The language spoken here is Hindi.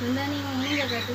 गंदा नहीं लगा तू